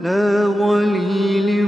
لا غليل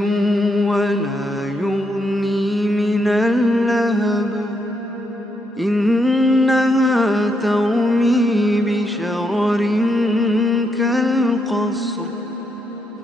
ولا يغني من اللهب. إنها ترمي بشرر كالقصر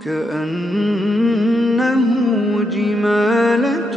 كأنه جمالة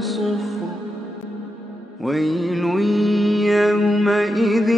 صفر. ويل يومئذ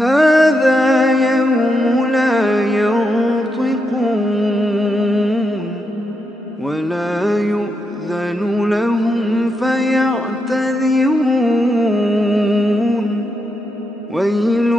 هذا يوم لا ينطقون ولا يؤذن لهم فيعتذرون. ويل